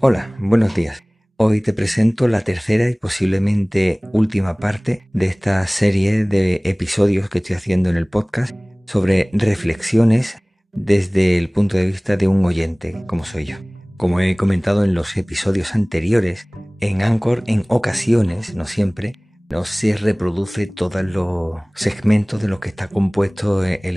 Hola, buenos días. Hoy te presento la tercera y posiblemente última parte de esta serie de episodios que estoy haciendo en el podcast sobre reflexiones desde el punto de vista de un oyente, como soy yo. Como he comentado en los episodios anteriores, en Anchor en ocasiones, no siempre, no se reproduce todos los segmentos de los que está compuesto el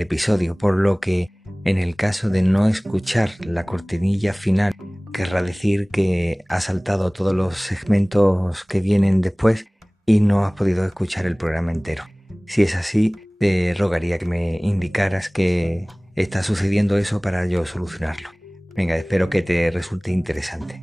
episodio, por lo que en el caso de no escuchar la cortinilla final querrá decir que has saltado todos los segmentos que vienen después y no has podido escuchar el programa entero. Si es así, te rogaría que me indicaras que está sucediendo eso para yo solucionarlo. Venga, espero que te resulte interesante.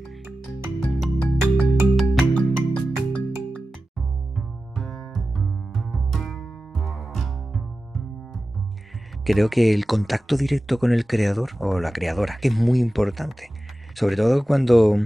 Creo que el contacto directo con el creador o la creadora es muy importante. Sobre todo cuando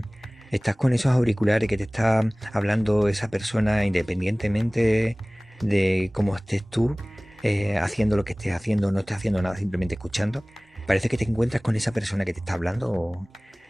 estás con esos auriculares que te está hablando esa persona independientemente de cómo estés tú, eh, haciendo lo que estés haciendo, no estés haciendo nada, simplemente escuchando. Parece que te encuentras con esa persona que te está hablando,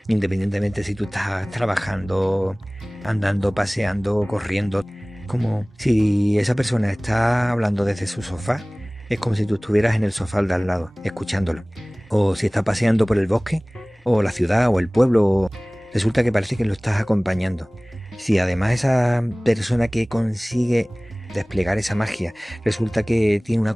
independientemente si tú estás trabajando, andando, paseando, corriendo. Como si esa persona está hablando desde su sofá es como si tú estuvieras en el sofá de al lado, escuchándolo. O si estás paseando por el bosque, o la ciudad, o el pueblo, resulta que parece que lo estás acompañando. Si además esa persona que consigue desplegar esa magia resulta que tiene una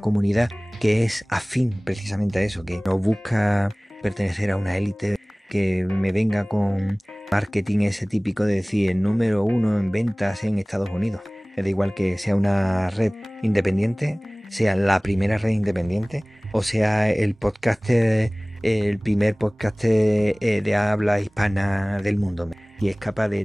comunidad que es afín precisamente a eso, que no busca pertenecer a una élite que me venga con marketing ese típico de decir el número uno en ventas en Estados Unidos. Da igual que sea una red independiente sea la primera red independiente o sea el podcast, el primer podcast eh, de habla hispana del mundo y es capaz de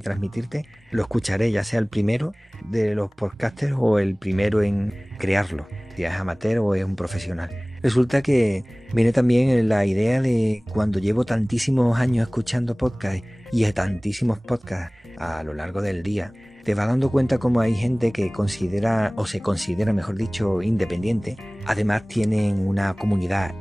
transmitirte, lo escucharé ya sea el primero de los podcasters o el primero en crearlo, si es amateur o es un profesional. Resulta que viene también la idea de cuando llevo tantísimos años escuchando podcasts y tantísimos podcasts a lo largo del día, te vas dando cuenta como hay gente que considera, o se considera, mejor dicho, independiente. Además tienen una comunidad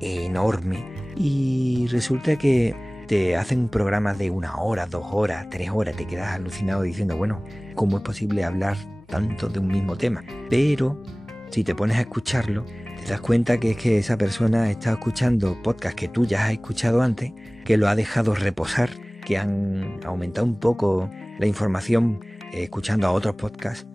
enorme y resulta que te hacen programas de una hora, dos horas, tres horas, te quedas alucinado diciendo, bueno, ¿cómo es posible hablar tanto de un mismo tema? Pero si te pones a escucharlo, te das cuenta que es que esa persona está escuchando podcasts que tú ya has escuchado antes, que lo ha dejado reposar, que han aumentado un poco la información escuchando a otros podcasts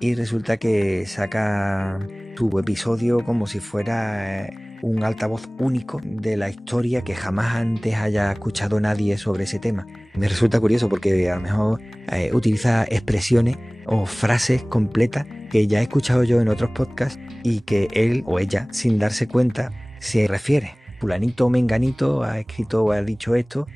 y resulta que saca tu episodio como si fuera eh, un altavoz único de la historia que jamás antes haya escuchado nadie sobre ese tema. Me resulta curioso porque a lo mejor eh, utiliza expresiones o frases completas que ya he escuchado yo en otros podcasts y que él o ella, sin darse cuenta, se refiere. Fulanito o menganito ha escrito o ha dicho esto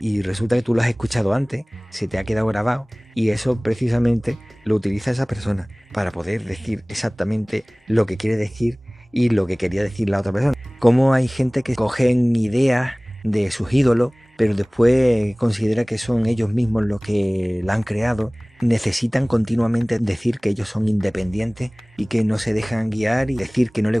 y resulta que tú lo has escuchado antes, se te ha quedado grabado y eso precisamente lo utiliza esa persona para poder decir exactamente lo que quiere decir y lo que quería decir la otra persona. Como hay gente que cogen ideas de sus ídolos, pero después considera que son ellos mismos los que la han creado, necesitan continuamente decir que ellos son independientes y que no se dejan guiar y decir que no les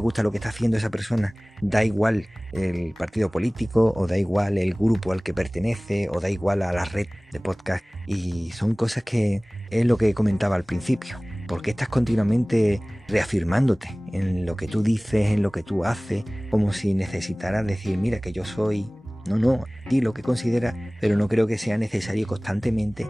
gusta lo que está haciendo esa persona. Da igual el partido político o da igual el grupo al que pertenece o da igual a la red de podcast y son cosas que es lo que comentaba al principio. porque estás continuamente reafirmándote en lo que tú dices, en lo que tú haces, como si necesitaras decir, mira que yo soy no, no, di lo que considera, pero no creo que sea necesario constantemente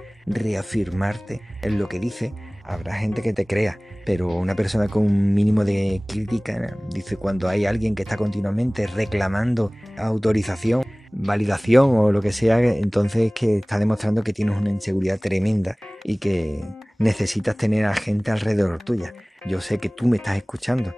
reafirmarte en lo que dice. Habrá gente que te crea, pero una persona con un mínimo de crítica dice cuando hay alguien que está continuamente reclamando autorización, validación o lo que sea, entonces que está demostrando que tienes una inseguridad tremenda y que necesitas tener a gente alrededor tuya. Yo sé que tú me estás escuchando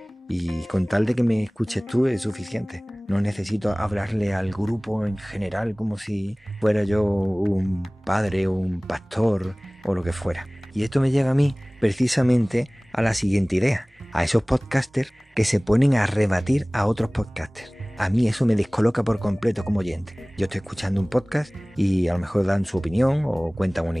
Y con tal de que me escuches tú es suficiente. No necesito hablarle al grupo en general como si fuera yo un padre, un pastor o lo que fuera. Y esto me llega a mí precisamente a la siguiente idea, a esos podcasters que se ponen a rebatir a otros podcasters. A mí eso me descoloca por completo como oyente. Yo estoy escuchando un podcast y a lo mejor dan su opinión o cuentan una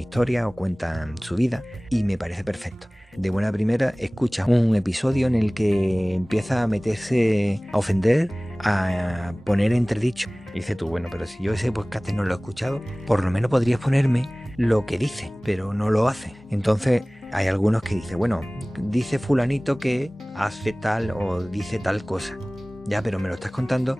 historia o cuentan su vida y me parece perfecto. De buena primera escuchas un episodio en el que empieza a meterse a ofender, a poner entredicho. Y dice tú, bueno, pero si yo ese podcast no lo he escuchado, por lo menos podrías ponerme lo que dice, pero no lo hace. Entonces hay algunos que dicen, bueno, dice fulanito que hace tal o dice tal cosa. Ya, pero me lo estás contando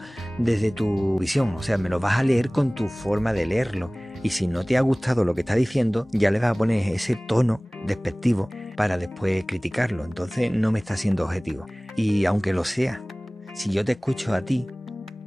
desde tu visión, o sea, me lo vas a leer con tu forma de leerlo. Y si no te ha gustado lo que está diciendo, ya le vas a poner ese tono despectivo para después criticarlo. Entonces no me está siendo objetivo. Y aunque lo sea, si yo te escucho a ti,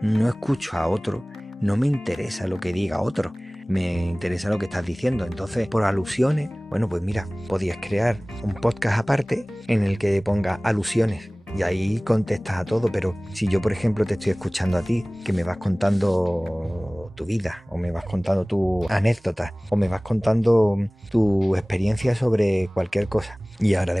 no escucho a otro, no me interesa lo que diga otro. Me interesa lo que estás diciendo. Entonces, por alusiones, bueno, pues mira, podías crear un podcast aparte en el que ponga alusiones y ahí contestas a todo, pero si yo, por ejemplo, te estoy escuchando a ti, que me vas contando tu vida, o me vas contando tu anécdota, o me vas contando tu experiencia sobre cualquier cosa, y ahora de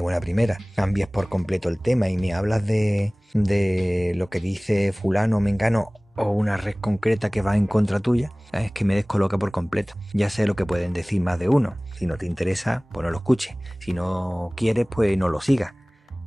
buena primera cambias por completo el tema y me hablas de, de lo que dice fulano o mengano o una red concreta que va en contra tuya, es que me descoloca por completo. Ya sé lo que pueden decir más de uno. Si no te interesa, pues no lo escuches. Si no quieres, pues no lo sigas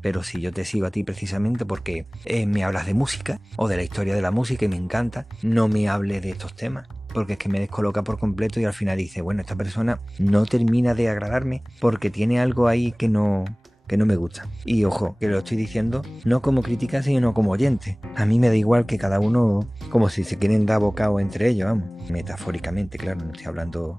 pero si yo te sigo a ti precisamente porque eh, me hablas de música o de la historia de la música y me encanta, no me hables de estos temas. Porque es que me descoloca por completo y al final dice, bueno, esta persona no termina de agradarme porque tiene algo ahí que no, que no me gusta. Y ojo, que lo estoy diciendo no como crítica, sino como oyente. A mí me da igual que cada uno, como si se quieren dar bocado entre ellos, vamos. Metafóricamente, claro, no estoy hablando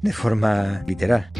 de forma literal.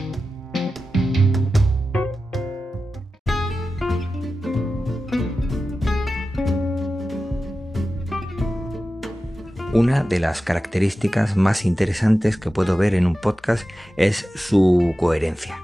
Una de las características más interesantes que puedo ver en un podcast es su coherencia.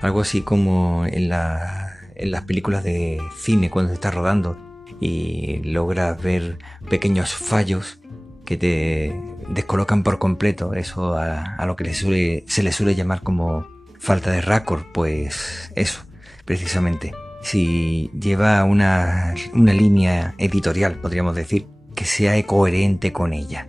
Algo así como en, las películas de cine cuando se está rodando y logras ver pequeños fallos que te descolocan por completo, eso a, lo que se le suele llamar como falta de raccord, pues eso, precisamente. Si lleva una línea editorial, podríamos decir, que sea coherente con ella.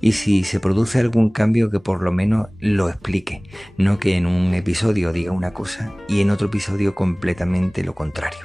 Y si se produce algún cambio que por lo menos lo explique, no que en un episodio diga una cosa y en otro episodio completamente lo contrario.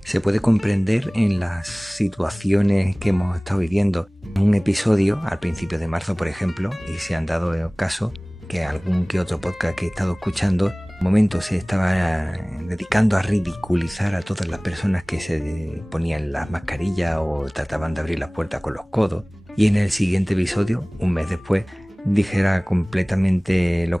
Se puede comprender en las situaciones que hemos estado viviendo. En un episodio, al principio de marzo por ejemplo, y se han dado el caso que algún que otro podcast que he estado escuchando momento se estaba dedicando a ridiculizar a todas las personas que se ponían las mascarillas o trataban de abrir las puertas con los codos. Y en el siguiente episodio, un mes después, dijera completamente lo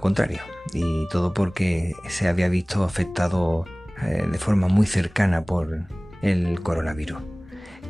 contrario. Y todo porque se había visto afectado eh, de forma muy cercana por el coronavirus.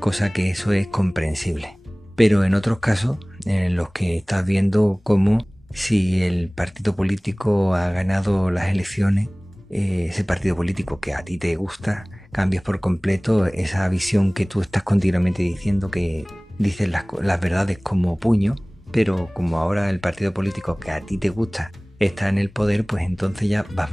Cosa que eso es comprensible. Pero en otros casos, en los que estás viendo cómo si el partido político ha ganado las elecciones, eh, ese partido político que a ti te gusta, cambias por completo esa visión que tú estás continuamente diciendo que dices las, las verdades como puño, pero como ahora el partido político que a ti te gusta está en el poder, pues entonces ya vas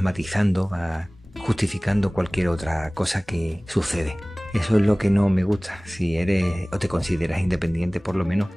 matizando, vas justificando cualquier otra cosa que sucede. Eso es lo que no me gusta. Si eres o te consideras independiente, por lo menos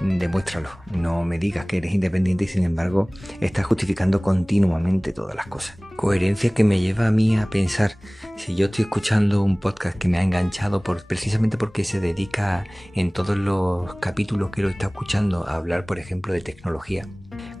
demuéstralo. No me digas que eres independiente y sin embargo estás justificando continuamente todas las cosas. Coherencia que me lleva a mí a pensar, si yo estoy escuchando un podcast que me ha enganchado por, precisamente porque se dedica en todos los capítulos que lo está escuchando a hablar, por ejemplo, de tecnología.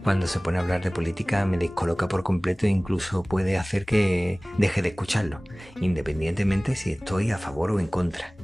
Cuando se pone a hablar de política me descoloca por completo e incluso puede hacer que deje de escucharlo, independientemente si estoy a favor o en contra.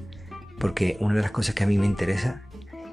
Porque una de las cosas que a mí me interesa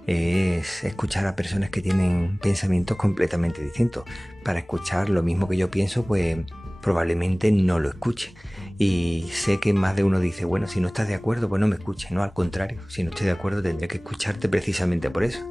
es escuchar a personas que tienen pensamientos completamente distintos. Para escuchar lo mismo que yo pienso, pues probablemente no lo escuche. Y sé que más de uno dice, bueno, si no estás de acuerdo, pues no me escuches. No, al contrario, si no estoy de acuerdo tendré que escucharte precisamente por eso.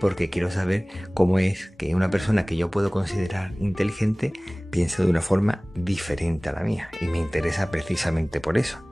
Porque quiero saber cómo es que una persona que yo puedo considerar inteligente piensa de una forma diferente a la mía. Y me interesa precisamente por eso.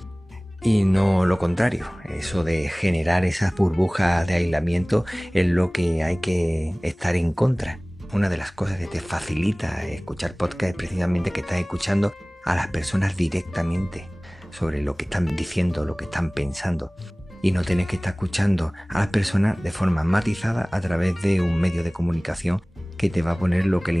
Y no lo contrario. Eso de generar esas burbujas de aislamiento es lo que hay que estar en contra. Una de las cosas que te facilita escuchar podcast es precisamente que estás escuchando a las personas directamente sobre lo que están diciendo, lo que están pensando. Y no tienes que estar escuchando a las personas de forma matizada a través de un medio de comunicación que te va a poner lo que le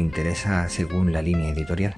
interesa según la línea editorial.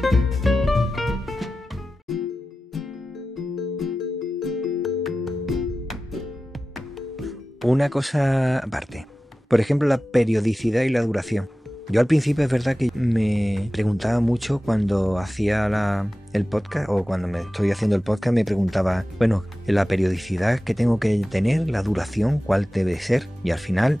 Una cosa aparte. Por ejemplo, la periodicidad y la duración. Yo al principio es verdad que me preguntaba mucho cuando hacía el podcast o cuando me estoy haciendo el podcast me preguntaba, bueno, la periodicidad que tengo que tener, la duración, cuál debe ser y al final,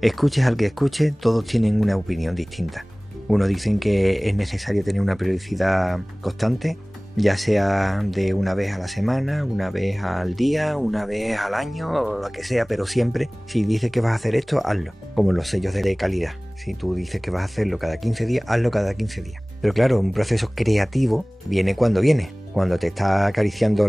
escuches al que escuche, todos tienen una opinión distinta. Unos dicen que es necesario tener una periodicidad constante, ya sea de una vez a la semana, una vez al día, una vez al año o lo que sea, pero siempre si dices que vas a hacer esto, hazlo, como los sellos de calidad. Si tú dices que vas a hacerlo cada 15 días, hazlo cada 15 días. Pero claro, un proceso creativo viene cuando viene, cuando te está acariciando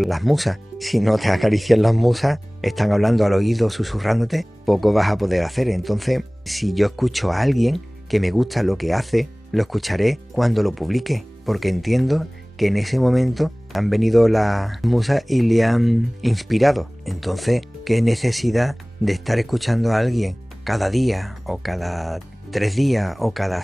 las musas. Si no te acarician las musas, están hablando al oído, susurrándote, poco vas a poder hacer. Entonces, si yo escucho a alguien que me gusta lo que hace, lo escucharé cuando lo publique, porque entiendo que en ese momento han venido las musas y le han inspirado. Entonces, ¿qué necesidad de estar escuchando a alguien cada día o cada tres días o cada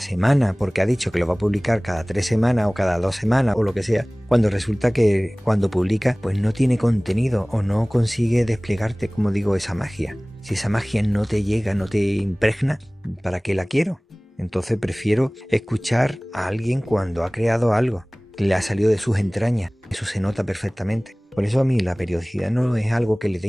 semana, porque ha dicho que lo va a publicar cada tres semanas o cada dos semanas o lo que sea, cuando resulta que cuando publica pues no tiene contenido o no consigue desplegarte, como digo, esa magia. Si esa magia no te llega, no te impregna, ¿para qué la quiero? Entonces prefiero escuchar a alguien cuando ha creado algo le ha salido de sus entrañas. Eso se nota perfectamente. Por eso a mí la periodicidad no es algo que le dé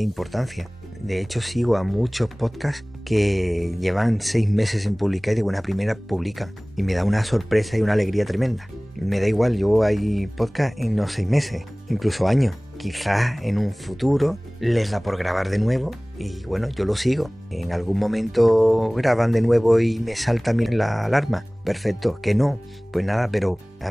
importancia. De hecho, sigo a muchos podcasts que llevan seis meses en publicar y de buena primera publican. Y me da una sorpresa y una alegría tremenda. Me da igual, yo hay podcasts en no seis meses, incluso años. Quizás en un futuro les da por grabar de nuevo y bueno, yo lo sigo. En algún momento graban de nuevo y me salta la alarma. Perfecto, que no. Pues nada, pero a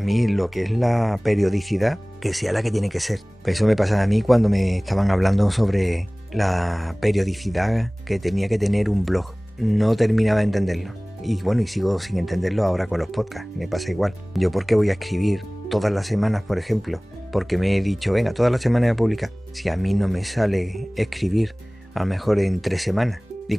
mí lo que es la periodicidad, que sea la que tiene que ser. Eso me pasa a mí cuando me estaban hablando sobre la periodicidad que tenía que tener un blog. No terminaba de entenderlo. Y bueno, y sigo sin entenderlo ahora con los podcasts. Me pasa igual. Yo, ¿por qué voy a escribir todas las semanas, por ejemplo? Porque me he dicho, venga, todas las semanas voy a publicar. Si a mí no me sale escribir, a lo mejor en tres semanas. Y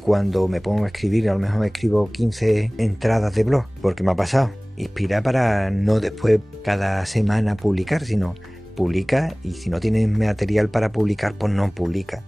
cuando me pongo a escribir, a lo mejor escribo 15 entradas de blog, porque me ha pasado. Inspira para no después cada semana publicar, sino publica y si no tienes material para publicar, pues no publica.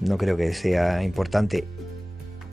No creo que sea importante.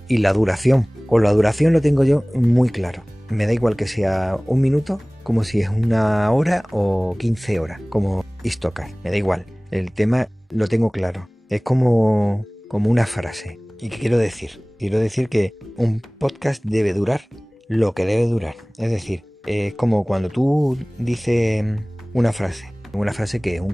Y la duración. Con la duración lo tengo yo muy claro. Me da igual que sea un minuto, como si es una hora o 15 horas, como Istocar. Me da igual. El tema lo tengo claro. Es como, como una frase. ¿Y qué quiero decir? Quiero decir que un podcast debe durar lo que debe durar. Es decir, es como cuando tú dices una frase. Una frase que es un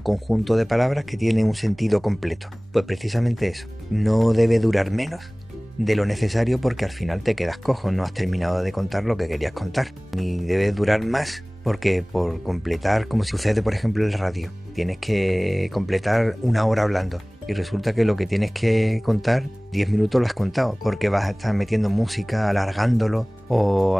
conjunto de palabras que tiene un sentido completo. Pues precisamente eso. No debe durar menos de lo necesario porque al final te quedas cojo, no has terminado de contar lo que querías contar. Ni debe durar más porque por completar, como sucede por ejemplo en el radio, tienes que completar una hora hablando y resulta que lo que tienes que contar 10 minutos lo has contado porque vas a estar metiendo música, alargándolo o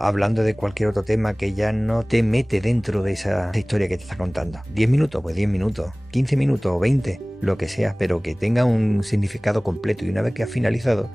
hablando de cualquier otro tema que ya no te mete dentro de esa historia que te está contando. 10 minutos, pues 10 minutos, 15 minutos o 20, lo que sea, pero que tenga un significado completo y una vez que has finalizado,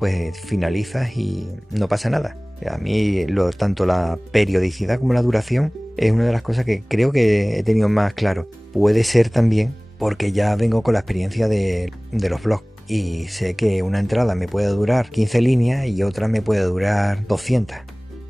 pues finalizas y no pasa nada. A mí tanto la periodicidad como la duración es una de las cosas que creo que he tenido más claro. Puede ser también porque ya vengo con la experiencia de, los blogs y sé que una entrada me puede durar 15 líneas y otra me puede durar 200,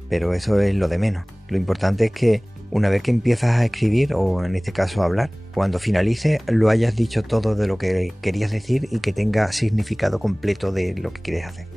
pero eso es lo de menos. Lo importante es que una vez que empiezas a escribir o en este caso a hablar, cuando finalice lo hayas dicho todo de lo que querías decir y que tenga significado completo de lo que quieres hacer.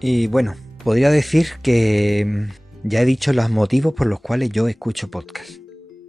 Y bueno, podría decir que ya he dicho los motivos por los cuales yo escucho podcast.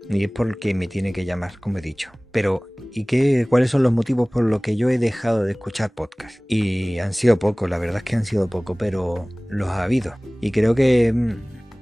Y es porque me tiene que llamar, como he dicho. Pero, ¿y qué, cuáles son los motivos por los que yo he dejado de escuchar podcast? Y han sido pocos, la verdad es que han sido pocos, pero los ha habido. Y creo que, mm,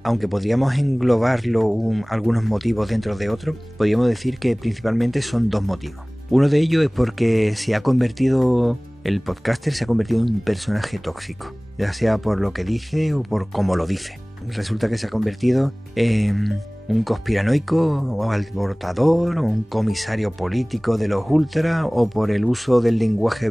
aunque podríamos englobarlo algunos motivos dentro de otros, podríamos decir que principalmente son dos motivos. Uno de ellos es porque se ha convertido, el podcaster se ha convertido en un personaje tóxico, ya sea por lo que dice o por cómo lo dice. Resulta que se ha convertido en un conspiranoico o alborotador o un comisario político de los ultra o por el uso del lenguaje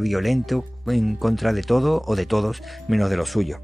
violento en contra de todo o de todos menos de lo suyo,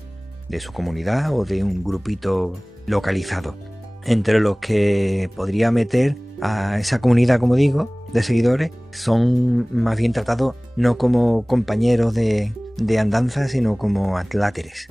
de su comunidad o de un grupito localizado. Entre los que podría meter a esa comunidad, como digo, de seguidores son más bien tratados no como compañeros de, de andanza, sino como atláteres.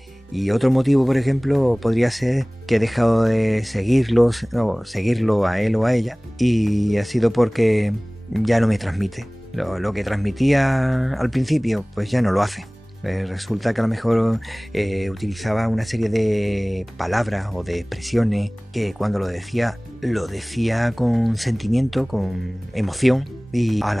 Y otro motivo, por ejemplo, podría ser que he dejado de seguirlos, o seguirlo a él o a ella, y ha sido porque ya no me transmite. lo que transmitía al principio, pues ya no lo hace. Eh, resulta que a lo mejor eh, utilizaba una serie de palabras o de expresiones que cuando lo decía, lo decía con sentimiento, con emoción y al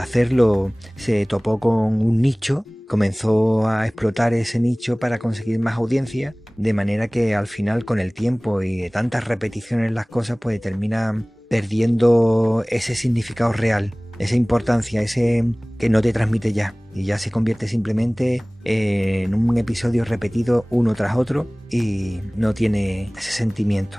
hacerlo se topó con un nicho, comenzó a explotar ese nicho para conseguir más audiencia, de manera que al final con el tiempo y de tantas repeticiones las cosas pues termina perdiendo ese significado real esa importancia, ese que no te transmite ya y ya se convierte simplemente en un episodio repetido uno tras otro y no tiene ese sentimiento.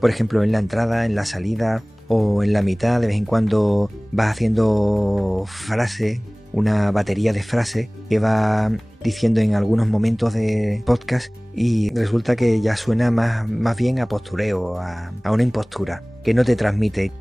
Por ejemplo, en la entrada, en la salida o en la mitad, de vez en cuando vas haciendo frases, una batería de frases que va diciendo en algunos momentos de podcast y resulta que ya suena más, más bien a postureo, a, a una impostura que no te transmite.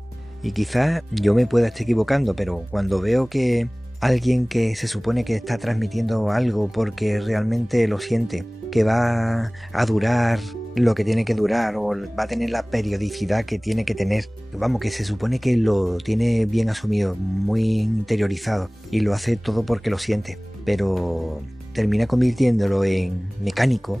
Y quizás yo me pueda estar equivocando, pero cuando veo que alguien que se supone que está transmitiendo algo porque realmente lo siente, que va a durar lo que tiene que durar o va a tener la periodicidad que tiene que tener. Vamos, que se supone que lo tiene bien asumido, muy interiorizado y lo hace todo porque lo siente, pero termina convirtiéndolo en mecánico,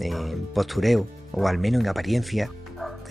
en postureo o al menos en apariencia.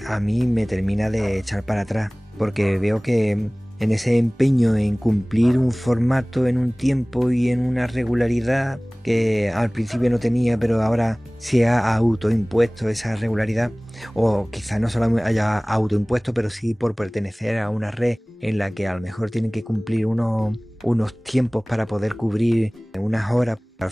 A mí me termina de echar para atrás porque veo que en ese empeño en cumplir un formato en un tiempo y en una regularidad que al principio no tenía, pero ahora se ha autoimpuesto esa regularidad, o quizás no solo haya autoimpuesto, pero sí por pertenecer a una red en la que a lo mejor tienen que cumplir unos, unos tiempos para poder cubrir unas horas, al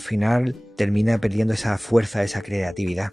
final termina perdiendo esa fuerza, esa creatividad.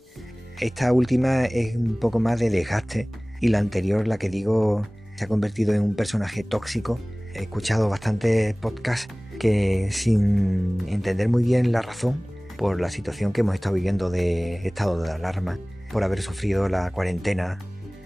Esta última es un poco más de desgaste. Y la anterior, la que digo, se ha convertido en un personaje tóxico. He escuchado bastantes podcasts que sin entender muy bien la razón por la situación que hemos estado viviendo de estado de alarma, por haber sufrido la cuarentena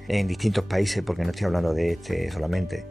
en distintos países, porque no estoy hablando de este solamente.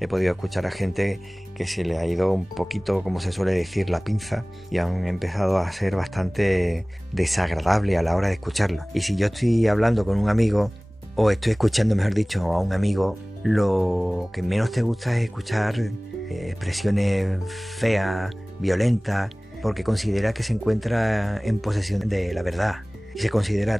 He podido escuchar a gente que se le ha ido un poquito, como se suele decir, la pinza y han empezado a ser bastante desagradable a la hora de escucharlo. Y si yo estoy hablando con un amigo, o estoy escuchando, mejor dicho, a un amigo lo que menos te gusta es escuchar eh, expresiones feas, violentas, porque considera que se encuentra en posesión de la verdad. Y se considera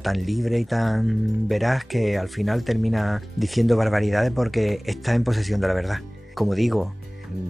tan libre y tan veraz que al final termina diciendo barbaridades porque está en posesión de la verdad. Como digo,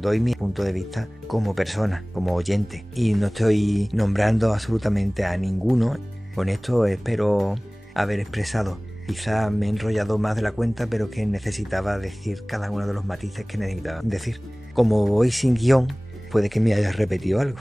doy mi punto de vista como persona, como oyente, y no estoy nombrando absolutamente a ninguno. Con esto espero haber expresado Quizá me he enrollado más de la cuenta, pero que necesitaba decir cada uno de los matices que necesitaba decir. Como voy sin guion, puede que me hayas repetido algo.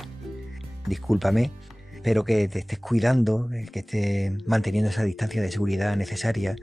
Discúlpame, espero que te estés cuidando, que estés manteniendo esa distancia de seguridad necesaria.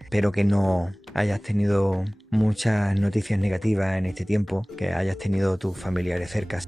Espero que no hayas tenido muchas noticias negativas en este tiempo, que hayas tenido tus familiares cerca.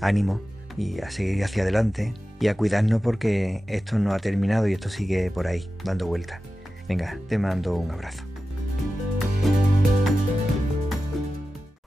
Ánimo y a seguir hacia adelante y a cuidarnos porque esto no ha terminado y esto sigue por ahí, dando vueltas. Venga, te mando un abrazo.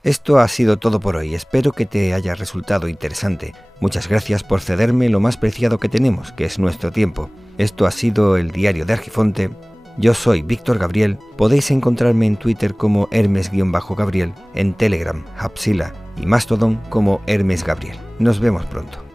Esto ha sido todo por hoy, espero que te haya resultado interesante. Muchas gracias por cederme lo más preciado que tenemos, que es nuestro tiempo. Esto ha sido el diario de Argifonte. Yo soy Víctor Gabriel, podéis encontrarme en Twitter como Hermes-Gabriel, en Telegram, Hapsila y Mastodon como Hermes Gabriel. Nos vemos pronto.